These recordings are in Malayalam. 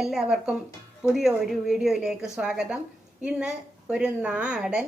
എല്ലാവർക്കും പുതിയ ഒരു വീഡിയോയിലേക്ക് സ്വാഗതം. ഇന്ന് ഒരു നാടൻ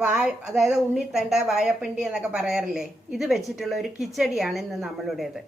വാഴ അതായത് ഉണ്ണിത്തണ്ട വാഴപ്പിണ്ടി എന്നൊക്കെ പറയാറില്ലേ? ഇത് വെച്ചിട്ടുള്ള ഒരു കിച്ചടിയാണ് ഇന്ന് നമ്മളുടേത്.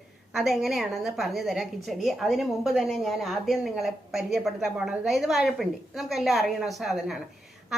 അതെങ്ങനെയാണെന്ന് പറഞ്ഞു തരാം കിച്ചടി. അതിന് മുമ്പ് തന്നെ ഞാൻ ആദ്യം നിങ്ങളെ പരിചയപ്പെടുത്താൻ പോകണം അതായത് വാഴപ്പിണ്ടി. നമുക്കെല്ലാം അറിയണ സാധനമാണ്.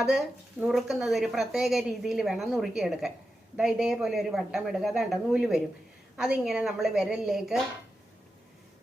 അത് നുറുക്കുന്നത് ഒരു പ്രത്യേക രീതിയിൽ വേണം നുറുക്കിയെടുക്കാൻ. ഇതാ ഇതേപോലെ ഒരു വട്ടം എടുക്കുക. അതാണ്ട നൂൽ വരും. അതിങ്ങനെ നമ്മൾ വിരലിലേക്ക്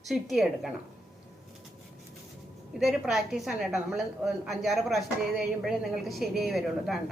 ചുറ്റിയെടുക്കണം. ഇതൊരു പ്രാക്ടീസ് ആണ് കേട്ടോ. നമ്മൾ അഞ്ചാറ് പ്രാവശ്യം ചെയ്ത് കഴിയുമ്പോഴേ നിങ്ങൾക്ക് ശരിയായി വരുള്ളൂ. ഇതാണ്ട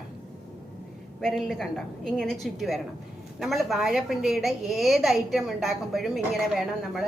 വിരലിൽ കണ്ടോ. ഇങ്ങനെ ചുറ്റി വരണം. നമ്മൾ വാഴപ്പിണ്ടിയുടെ ഏത് ഐറ്റം ഉണ്ടാക്കുമ്പോഴും ഇങ്ങനെ വേണം നമ്മൾ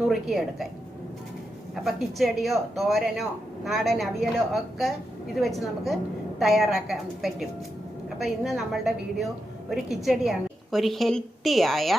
നുറുക്കിയെടുക്കാൻ അപ്പം കിച്ചടിയോ തോരനോ നാടൻ അവിയലോ ഒക്കെ ഇത് വെച്ച് നമുക്ക് തയ്യാറാക്കാൻ പറ്റും. അപ്പം ഇന്ന് നമ്മളുടെ വീഡിയോ ഒരു കിച്ചടിയാണ്. ഒരു ഹെൽത്തിയായ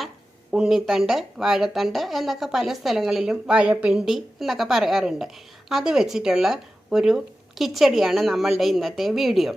ഉണ്ണിത്തണ്ട് വാഴത്തണ്ട് എന്നൊക്കെ പല സ്ഥലങ്ങളിലും വാഴപ്പിണ്ടി എന്നൊക്കെ പറയാറുണ്ട്. അത് വെച്ചിട്ടുള്ള ഒരു കിച്ചടിയാണ് നമ്മളുടെ ഇന്നത്തെ വീഡിയോ.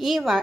ഈ വാ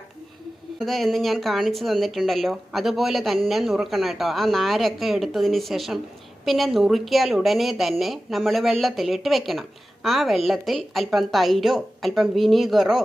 എന്ന് ഞാൻ കാണിച്ചു തന്നിട്ടുണ്ടല്ലോ. അതുപോലെ തന്നെ നുറുക്കണം കേട്ടോ. ആ നാരൊക്കെ എടുത്തതിന് ശേഷം പിന്നെ നുറുക്കിയാൽ ഉടനെ തന്നെ നമ്മൾ വെള്ളത്തിലിട്ട് വെക്കണം. ആ വെള്ളത്തിൽ അല്പം തൈരോ അല്പം വിനീഗറോ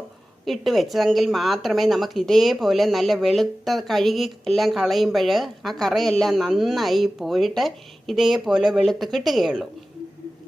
ഇട്ട് വെച്ചതെങ്കിൽ മാത്രമേ നമുക്ക് ഇതേപോലെ നല്ല വെളുത്ത കഴുകി എല്ലാം കളയുമ്പോൾ ആ കറയെല്ലാം നന്നായി പോയിട്ട് ഇതേപോലെ വെളുത്ത് കിട്ടുകയുള്ളൂ.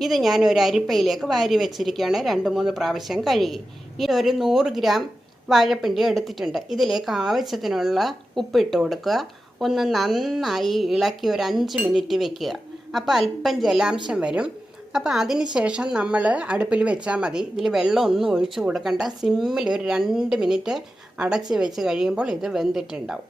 ഇത് ഞാൻ ഒരു അരിപ്പയിലേക്ക് വാരി വെച്ചിരിക്കുകയാണ്. രണ്ട് മൂന്ന് പ്രാവശ്യം കഴുകി. ഇനി ഒരു നൂറ് ഗ്രാം വാഴപ്പിണ്ടി എടുത്തിട്ടുണ്ട്. ഇതിലേക്ക് ആവശ്യത്തിനുള്ള ഉപ്പിട്ട് കൊടുക്കുക. ഒന്ന് നന്നായി ഇളക്കി ഒരു അഞ്ച് മിനിറ്റ് വെക്കുക. അപ്പോൾ അല്പം ജലാംശം വരും. അപ്പോൾ അതിന് ശേഷം നമ്മൾ അടുപ്പിൽ വെച്ചാൽ മതി. ഇതിൽ വെള്ളം ഒന്നും ഒഴിച്ചു കൊടുക്കണ്ട. സിമ്മിൽ ഒരു രണ്ട് മിനിറ്റ് അടച്ച് വെച്ച് കഴിയുമ്പോൾ ഇത് വെന്തിട്ടുണ്ടാവും.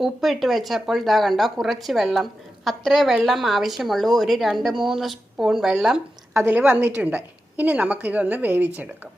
ഉപ്പിട്ട് വെച്ചപ്പോൾ ഇതാ കണ്ടോ കുറച്ച് വെള്ളം. അത്രേ വെള്ളം ആവശ്യമുള്ളൂ. ഒരു രണ്ട് മൂന്ന് സ്പൂൺ വെള്ളം അതിൽ വന്നിട്ടുണ്ട്. ഇനി നമുക്കിതൊന്ന് വേവിച്ചെടുക്കാം.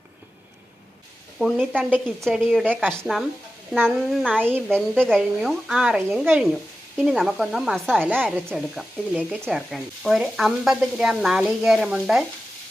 ഉണ്ണിത്തണ്ട് കിച്ചടിയുടെ കഷ്ണം നന്നായി വെന്ത് കഴിഞ്ഞു. ആറിയും കഴിഞ്ഞു. ഇനി നമുക്കൊന്ന് മസാല അരച്ചെടുക്കാം. ഇതിലേക്ക് ചേർക്കണം ഒരു അമ്പത് ഗ്രാം നാളികേരമുണ്ട്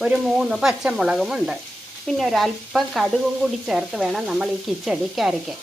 ഒരു മൂന്ന് പച്ചമുളകുമുണ്ട്. പിന്നെ ഒരല്പം കടുകും കൂടി ചേർത്ത് വേണം നമ്മൾ ഈ കിച്ചടിക്ക് അരയ്ക്കാൻ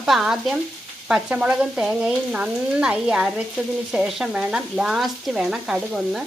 അപ്പോൾ ആദ്യം പച്ചമുളകും തേങ്ങയും നന്നായി അരച്ചതിന് ശേഷം വേണം ലാസ്റ്റ് വേണം കടുകൊന്ന്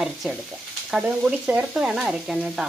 അരച്ചെടുക്കുക കടുകും കൂടി ചേർത്ത് വേണം അരയ്ക്കാൻ കേട്ടോ.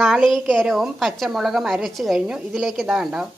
നാളികേരവും പച്ചമുളകും അരച്ച് കഴിഞ്ഞു. ഇതിലേക്ക് ഇതാ ഉണ്ടാവും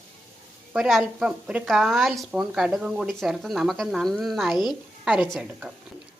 ഒരല്പം ഒരു കാൽ സ്പൂൺ കടുകും കൂടി ചേർത്ത് നമുക്ക് നന്നായി അരച്ചെടുക്കാം.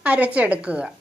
അരച്ചെടുക്കുക.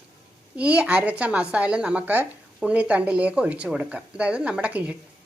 ഈ അരച്ച മസാല നമുക്ക് ഉണ്ണിത്തണ്ടിലേക്ക് ഒഴിച്ചു കൊടുക്കാം. അതായത് നമ്മുടെ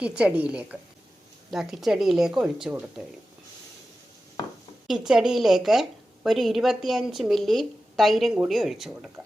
കിച്ചടിയിലേക്ക്. ഇതാ കിച്ചടിയിലേക്ക് ഒഴിച്ചു കൊടുത്തു കഴിഞ്ഞു. കിച്ചടിയിലേക്ക് ഒരു ഇരുപത്തിയഞ്ച് മില്ലി തൈരും കൂടി ഒഴിച്ചു കൊടുക്കാം.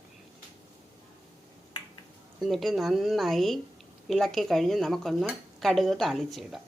എന്നിട്ട് നന്നായി ഇളക്കി കഴിഞ്ഞ് നമുക്കൊന്ന് കടുക് താളിച്ചിടാം.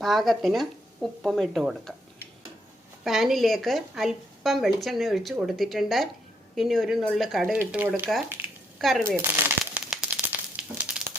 പാകത്തിന് ഉപ്പും ഇട്ട് കൊടുക്കാം. പാനിലേക്ക് അല്പം വെളിച്ചെണ്ണ ഒഴിച്ച് കൊടുത്തിട്ടുണ്ട്. ഇനി ഒരു നുള്ളു കടുക് ഇട്ട് കൊടുക്കുക. കറിവേപ്പില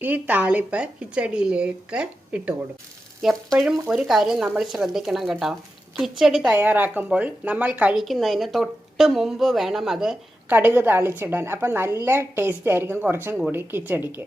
ഈ താളിപ്പ് കിച്ചടിയിലേക്ക് ഇട്ട് കൊടുക്കും. എപ്പോഴും ഒരു കാര്യം നമ്മൾ ശ്രദ്ധിക്കണം കേട്ടോ. കിച്ചടി തയ്യാറാക്കുമ്പോൾ നമ്മൾ കഴിക്കുന്നതിന് തൊട്ട് മുമ്പ് വേണം അത് കടുക് താളിച്ചിടാൻ. അപ്പം നല്ല ടേസ്റ്റ് ആയിരിക്കും കുറച്ചും കൂടി കിച്ചടിക്ക്.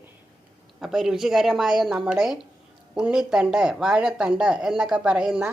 അപ്പോൾ രുചികരമായ നമ്മുടെ ഉണ്ണിത്തണ്ട് വാഴത്തണ്ട് എന്നൊക്കെ പറയുന്ന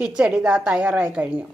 കിച്ചടി ഇതാ തയ്യാറായി കഴിഞ്ഞു.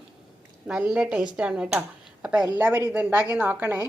നല്ല ടേസ്റ്റാണ് കേട്ടോ. അപ്പോൾ എല്ലാവരും ഇത് ഉണ്ടാക്കി നോക്കണേ.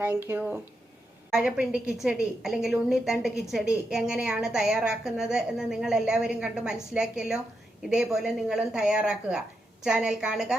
താങ്ക് യു വാഴപ്പിണ്ടി കിച്ചടി അല്ലെങ്കിൽ ഉണ്ണിത്തണ്ട് കിച്ചടി എങ്ങനെയാണ് തയ്യാറാക്കുന്നത് എന്ന് നിങ്ങൾ എല്ലാവരും കണ്ട് മനസ്സിലാക്കിയല്ലോ. ഇതേപോലെ നിങ്ങളും തയ്യാറാക്കുക. ചാനൽ കാണുക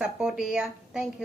സപ്പോർട്ട് ചെയ്യുക. താങ്ക്